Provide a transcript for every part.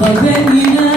Kalbimine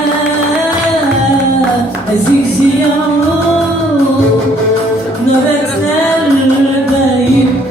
ezik ziyanlı nöbetler beyim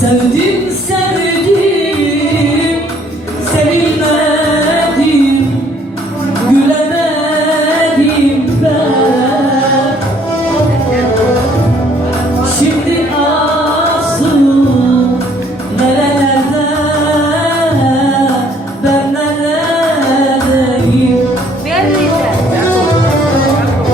Sevdim seni.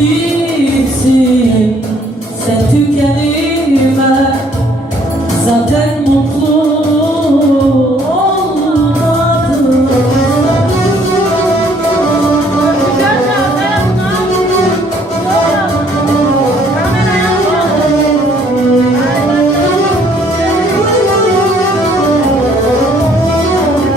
pieces, set together.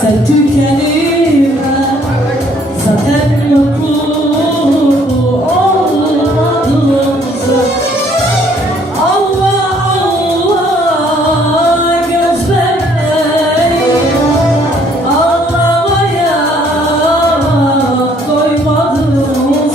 Sen tükenir Zaten yokum Olmadım Allah Allah Gözler Ağlamaya Koymadım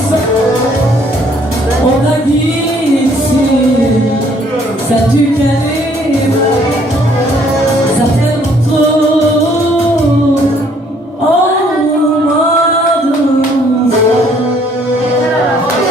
O da gitsin. Sen tükenir